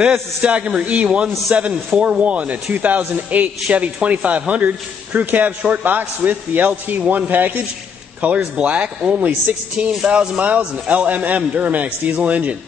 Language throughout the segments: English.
This is stock number E1741, a 2008 Chevy 2500 crew cab short box with the LT1 package. Colors black, only 16,000 miles, and LMM Duramax diesel engine.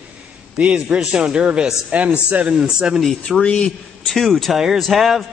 These Bridgestone Duravis M773 2 tires have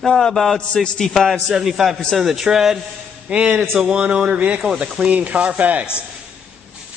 about 65-75% of the tread, and it's a one-owner vehicle with a clean Carfax.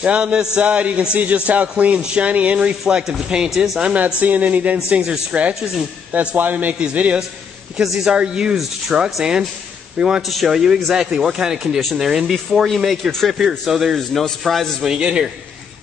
Down this side, you can see just how clean, shiny, and reflective the paint is. I'm not seeing any dents, stings, or scratches, and that's why we make these videos, because these are used trucks, and we want to show you exactly what kind of condition they're in before you make your trip here, so there's no surprises when you get here.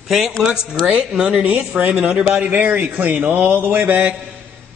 Paint looks great, and underneath, frame and underbody very clean all the way back.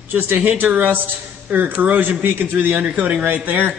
Just a hint of rust or corrosion peeking through the undercoating right there,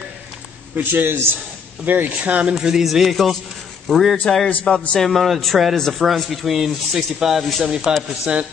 which is very common for these vehicles. Rear tires about the same amount of tread as the fronts, between 65 and 75 percent.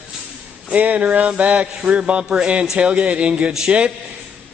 And around back, rear bumper and tailgate in good shape.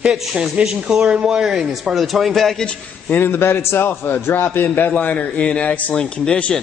Hitch, transmission cooler, and wiring is part of the towing package. And in the bed itself, a drop-in bed liner in excellent condition.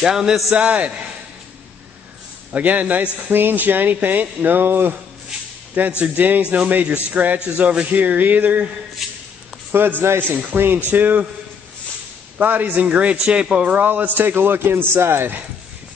Down this side, again, nice clean shiny paint. No dents or dings, no major scratches over here either. Hood's nice and clean too. Body's in great shape overall. Let's take a look inside.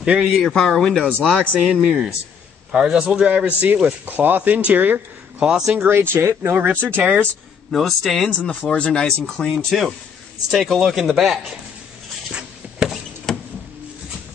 Here you get your power windows, locks, and mirrors. Power adjustable driver's seat with cloth interior. Cloth's in great shape, no rips or tears, no stains, and the floors are nice and clean too. Let's take a look in the back.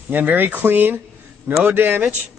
Again, very clean, no damage,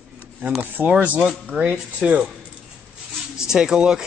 and the floors look great too. Let's take a look,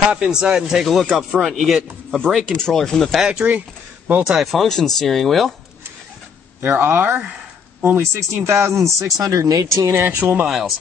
hop inside and take a look up front. You get a brake controller from the factory, multi-function steering wheel. There are only 16,618 actual miles.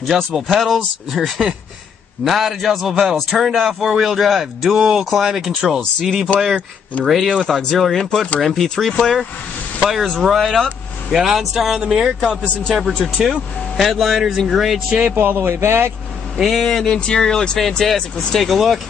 Adjustable pedals, not adjustable pedals. Turned off four-wheel drive, dual climate controls, CD player, and radio with auxiliary input for MP3 player. Fires right up. Got OnStar on the mirror, compass and temperature too. Headliner's in great shape all the way back. And interior looks fantastic. Let's take a look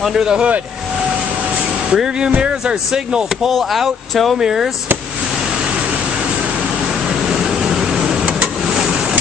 under the hood. Rear view mirrors are signal pull out tow mirrors.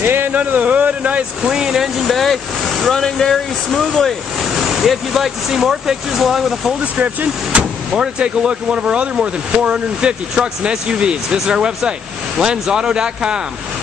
And under the hood, a nice clean engine bay running very smoothly. If you'd like to see more pictures along with a full description, or to take a look at one of our other more than 450 trucks and SUVs, visit our website, lenzauto.com.